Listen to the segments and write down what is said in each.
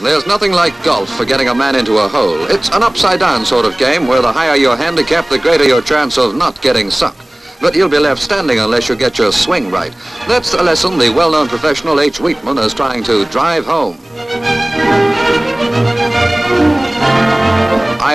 There's nothing like golf for getting a man into a hole. It's an upside-down sort of game where the higher your handicap, the greater your chance of not getting sucked. But you'll be left standing unless you get your swing right. That's a lesson the well-known professional H. Weetman is trying to drive home.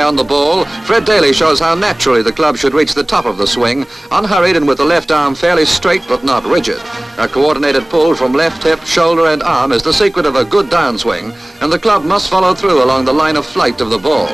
On the ball, Fred Daly shows how naturally the club should reach the top of the swing, unhurried and with the left arm fairly straight but not rigid. A coordinated pull from left hip, shoulder and arm is the secret of a good downswing, and the club must follow through along the line of flight of the ball.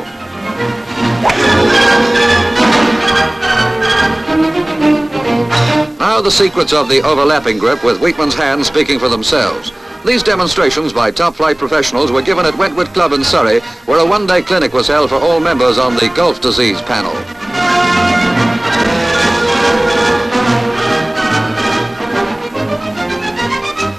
Now the secrets of the overlapping grip with Weetman's hands speaking for themselves. These demonstrations by top-flight professionals were given at Wentworth Club in Surrey, where a one-day clinic was held for all members on the golf disease panel.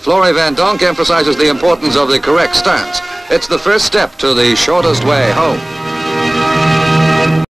Flory Van Donck emphasizes the importance of the correct stance. It's the first step to the shortest way home.